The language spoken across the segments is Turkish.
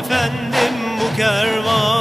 efendim bu kervan.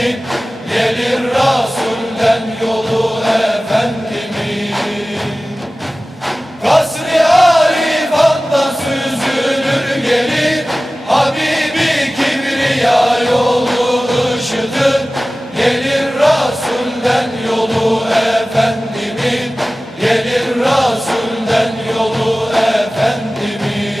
efendimin Gelir Rasul'den yolu efendimin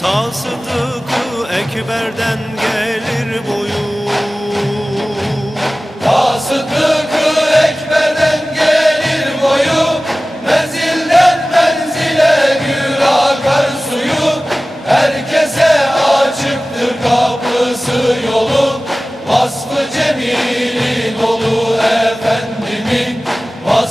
Ta Sıdık-ı Ekber'den gelir bu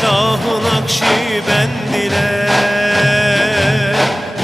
Şahın akşi bendile.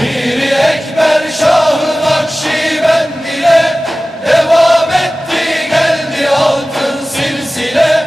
Miri Ekber Şahın akşi bendile. Devam etti geldi altın silsile.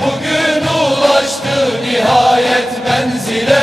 Bugün ulaştı nihayet menzile.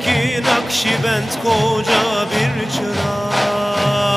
ki Nakşibend koca bir çırak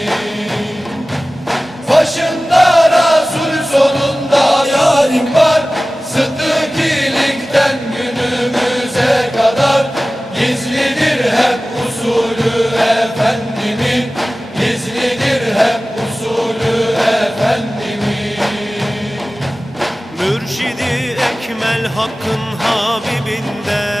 Hakk'ın Habibinden.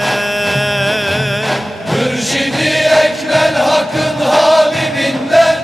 Mürşidi Ekmel Hakk'ın Habibinden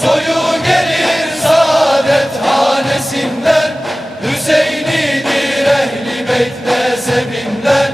Soyu gelir saadet hanesinden. Hüseyin'idir ehli beyt mezhebinden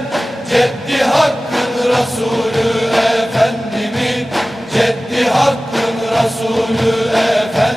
Ceddi Hakk'ın Resulü Efendimi Ceddi Hakk'ın Resulü Efendimi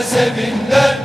mezhebinden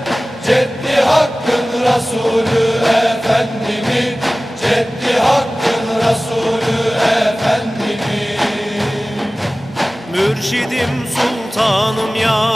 Ceddi Hakk'ın Resulü Efendimiz. Ceddi Hakk'ın Resulü Efendimiz. Mürşidim Sultanım ya